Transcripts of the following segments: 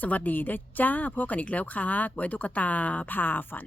สวัสดีด้วยจ้าพบกันอีกแล้วค่ะไว้ตุ๊กตาพาฝัน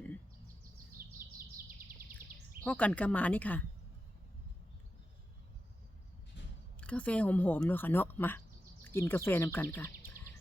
พบกันกระมานี่ค่ะ กาแฟหอมๆเนาะค่ะเนาะมา กินกาแฟนำกันค่ะ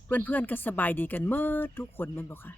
เพื่อนๆก็สบายดีกันเมื่อทุกคนแมันบอกค่ะ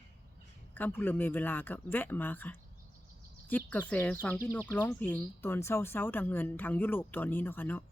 คำพูดเมเวลาก็แวะมาค่ะ จิบกาแฟฟังพี่นกร้องเพลงตอนเศร้าๆทางเงินทางยุโรปตอนนี้เนาะค่ะเนาะ เ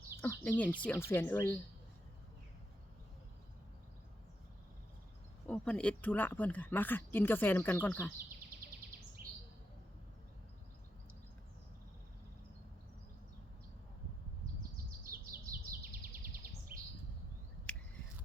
อ้อ ได้ยินเสียงแฟนเอ้ยโอ้เพิ่นเอ็ดธุระเพิ่นค่ะ มาค่ะ กินกาแฟนำกันก่อนค่ะ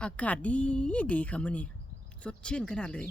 อากาศดีดีค่ะมื้อนี้สดชื่นขนาดเลย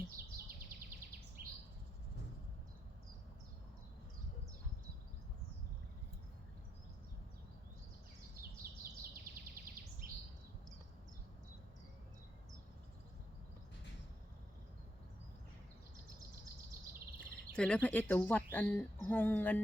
เสร็จแล้วพระเอตวัดอันห้องอัน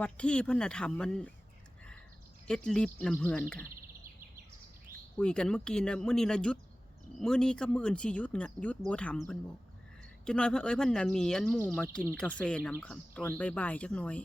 วัดที่พระนธรรมมันเอ็ดลิบนำเหือนค่ะ คุยกันเมื่อกี้นะเมื่อนี้ละยุดเมื้อนี้ก็มืออื่นสิหยุดงะหยุดโบธรรมเพิ่นบอกจักหน้อยพระเอ้ยพันน่ะมีอันหมู่มากินกาแฟนำค่ะตอนบ่ายๆจักหน้อย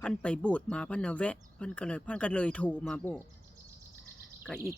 พันไปโบสมาพันน่ะแวะพันก็เลยพันก็เลยโทรมาบอกก็อีก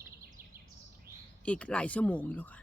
อีกหลายชั่วโมงอยู่แล้วค่ะ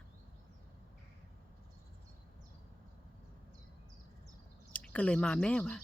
ก็เลยมาแม่วะ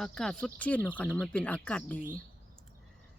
อากาศสดชื่นเนาะค่ะเนาะมันเป็นอากาศดี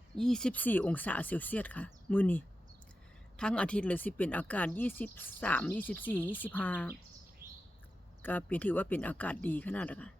24 องศาเซลเซียสค่ะ มือนี้ทั้งอาทิตย์เลยสิเป็นอากาศ 23 24 25 ก็เป็นถือว่าเป็นอากาศดีขนาดนั้นค่ะ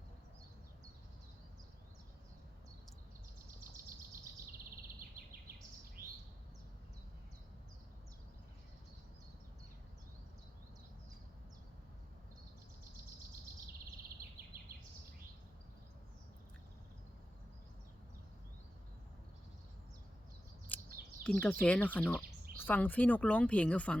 กินกาแฟเนาะค่ะเนาะฟังพี่นกร้องเพลงก็ฟัง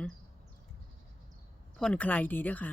ผ่อนคลายดีเด้อค่ะ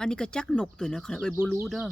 อันนี้ก็จักนกตัวนะค่ะเอ้ยบรู้เด้อ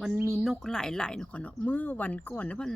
มันมีนกหลายๆเนะค่ะเนาะเมื่อวันก่อนนะพัน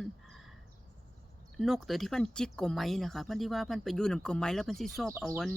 นกตัวที่พันจิกกอไม้นะคะพันที่ว่าพันไปยู่นำกอไม้แล้วพันสิชอบเอาอัน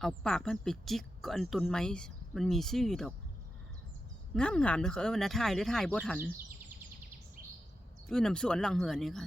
เอาปากพันไปจิกกับอันต้นไม้มันมีซื่อดอกงามๆเลยค่ะเออวันน่ะถ่ายได้ถ่ายบ่ทันยู่นำสวนหลังเหือนนี่ค่ะ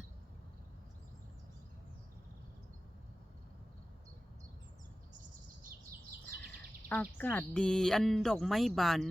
อากาศดีอันดอกไม้บาน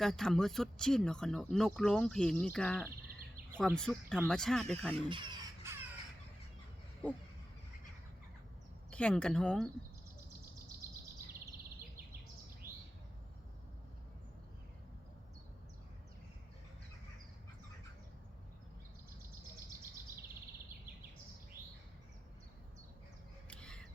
ก็ทำให้สดชื่นเนาะค่ะเนาะนกร้องเพลงนี่ก็ความสุขธรรมชาติเลยค่ะนี่แข่งกันฮ้อง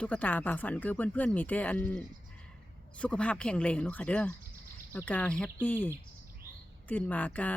ตุ๊กตาป่าฝันคือเพื่อนๆมีแต่อัน สุขภาพแข็งแรงเนาะค่ะเด้อแล้วก็แฮปปี้ตื่นมาก็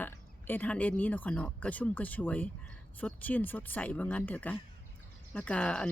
เอ็ดฮันเอ็ดนี้เนาะค่ะเนาะก็ชุ่มก็ช่วย สดชื่นสดใสว่างั้นเถอะกะแล้วก็อัน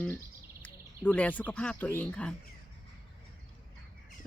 ดูแลสุขภาพตัวเองค่ะ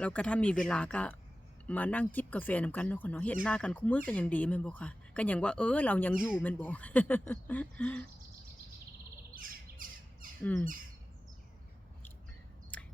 แล้วก็ถ้ามีเวลาก็มานั่งจิบกาแฟนำกันเนาะค่ะเนาะเห็นหน้ากันคู่มือกันยังดีแม่นบ่ค่ะก็ยังว่าเออเรายังอยู่แม่นบ่อืม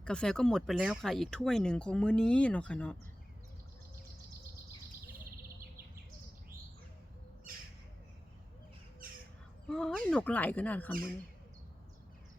กาแฟก็หมดไปแล้วค่ะ อีกถ้วยหนึ่งของมื้อนี้เนาะค่ะเนาะโอ้ยนกไหลายขนาดค่ะมื้อนี้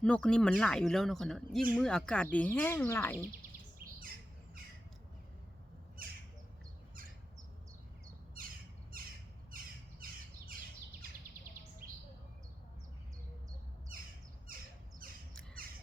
นกนี่มันไหลอยู่แล้วเนาะค่ะเนาะยิ่งมื้ออากาศดีแห้งไหล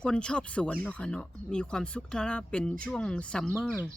คนชอบสวนเนาะค่ะเนาะมีความสุขถ้าเป็นช่วงซัมเมอร์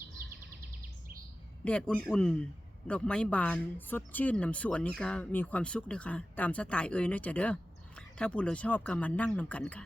แดดอุ่นๆ ดอกไม้บานสดชื่นน้ำสวนนี่ก็มีความสุขเด้อค่ะ ตามสไตล์เอ่ยเนาะจ้ะเด้อถ้าผู้เราชอบก็มานั่งนำกันค่ะ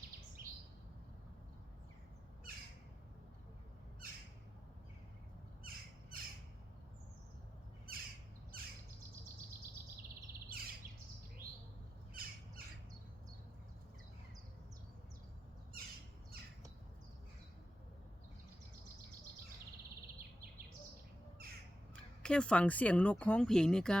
แค่ฟังเสียงนกฮ้องเพลงนี่ก็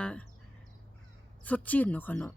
สดชื่นเนาะค่ะเนาะ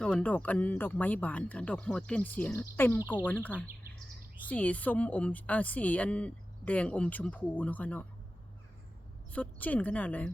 สวนดอกอันดอกไม้บานค่ะดอกโฮเทนเสียเต็มโกนค่ะสีส้มอมอ่าสีอันแดงอมชมพูเนาะค่ะเนาะสดชื่นขนาดเลย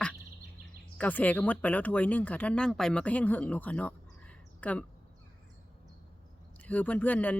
อะกาแฟก็มดไปแล้วถ้วยนึงค่ะ ถ้านั่งไปมันก็แห้งเหิ่งเนาะค่ะเนาะก็ คือเพื่อนๆนั้น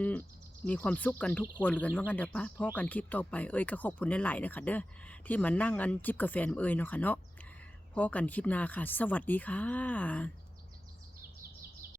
มีความสุขกันทุกครัวเรือนว่ากันเด้อปะพ่อกันคลิปต่อไปเอ้ยก็ขอบคุณหลายๆนะคะเด้อที่มานั่งกันจิบกาแฟเอ้ยเนาะค่ะเนาะพ่อกันคลิปหน้าค่ะ สวัสดีค่ะ